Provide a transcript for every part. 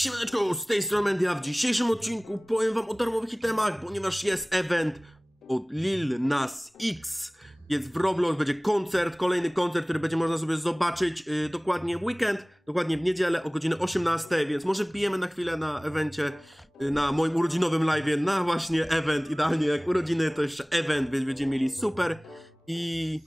Siemaneczko, z tej strony Mendy, a w dzisiejszym odcinku powiem wam o darmowych itemach, ponieważ jest event od Lil Nas X. Jest w Roblox, będzie koncert, kolejny koncert, który będzie można sobie zobaczyć yy, dokładnie w weekend, dokładnie w niedzielę o godzinie 18, więc może bijemy na chwilę na evencie, yy, na moim urodzinowym live'ie, na właśnie event, idealnie jak urodziny, to jeszcze event, więc będziemy mieli super i...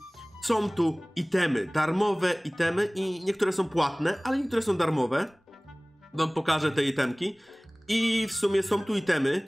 Są tu itemy, darmowe itemy i niektóre są płatne, ale niektóre są darmowe wam pokażę te itemki. I w sumie są tu itemy,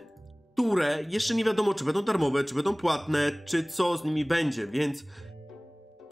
które jeszcze nie wiadomo, czy będą darmowe, czy będą płatne, czy co z nimi będzie, więc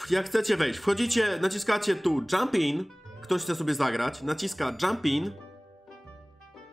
jak chcecie wejść, wchodzicie, naciskacie tu Jump In, ktoś chce sobie zagrać, naciska Jump In,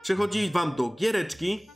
przechodzi wam do giereczki.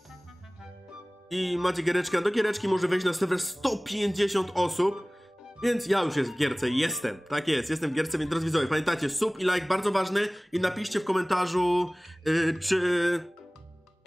I macie giereczkę, do giereczki może wejść na serwer 150 osób, więc ja już jest w gierce, jestem, tak jest, jestem w gierce, więc drodzy widzowie, pamiętajcie, sub i like bardzo ważny. I napiszcie w komentarzu, yy, czy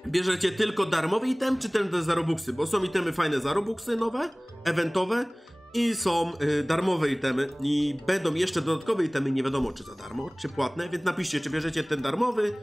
bierzecie tylko darmowy item, czy ten za robuxy, bo są itemy fajne za robuxy nowe, eventowe i są yy, darmowe itemy. I będą jeszcze dodatkowe itemy, nie wiadomo czy za darmo, czy płatne, więc napiszcie, czy bierzecie ten darmowy,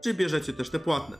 czy bierzecie też te płatne.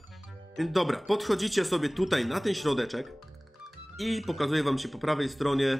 Więc dobra, podchodzicie sobie tutaj na ten środeczek i pokazuje wam się po prawej stronie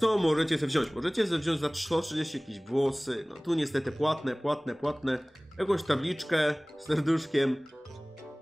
co możecie sobie wziąć? Możecie sobie wziąć za 130 jakieś włosy, no tu niestety płatne, płatne, płatne, jakąś tabliczkę z serduszkiem,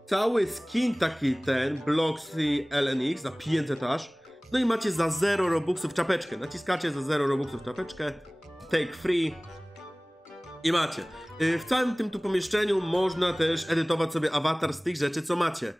cały skin taki ten, Bloxy LNX za 500 aż, no i macie za 0 robuxów czapeczkę, naciskacie za 0 robuxów czapeczkę, take free i macie. Y, w całym tym tu pomieszczeniu można też edytować sobie awatar z tych rzeczy, co macie.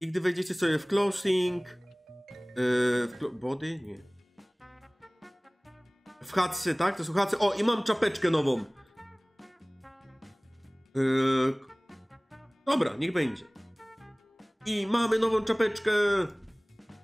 I gdy wejdziecie sobie w clothing, yy, w body? Nie. W hacy, tak? To są hacy. O, i mam czapeczkę nową. Yy... Dobra, niech będzie. I mamy nową czapeczkę.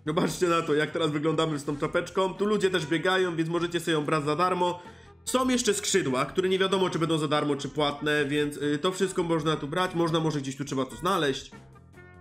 Zobaczcie na to, jak teraz wyglądamy z tą czapeczką. Tu ludzie też biegają, więc możecie sobie ją brać za darmo. Są jeszcze skrzydła, które nie wiadomo, czy będą za darmo, czy płatne, więc yy, to wszystko można tu brać. Można może gdzieś tu trzeba to znaleźć.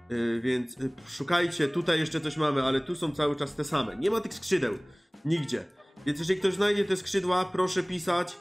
Yy, więc yy, szukajcie, tutaj jeszcze coś mamy, ale tu są cały czas te same. Nie ma tych skrzydeł. Nigdzie. Więc jeżeli ktoś znajdzie te skrzydła, proszę pisać.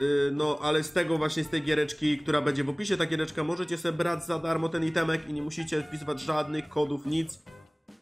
Yy, no, ale z tego właśnie, z tej giereczki, która będzie w opisie, ta giereczka, możecie sobie brać za darmo ten itemek i nie musicie wpisywać żadnych kodów, nic.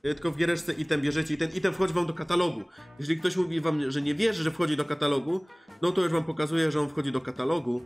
Yy, tylko w giereczce item bierzecie i ten item wchodzi wam do katalogu. Jeżeli ktoś mówi wam, że nie wierzy, że wchodzi do katalogu, no to już wam pokazuję, że on wchodzi do katalogu.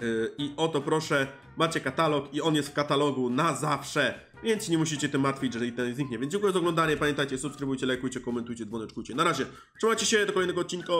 Yy, I oto proszę, macie katalog i on jest w katalogu na zawsze. Więc nie musicie tym martwić, że ten zniknie. Więc dziękuję za oglądanie. Pamiętajcie, subskrybujcie, lajkujcie, komentujcie, dzwoneczkujcie. Na razie. Trzymajcie się do kolejnego odcinka.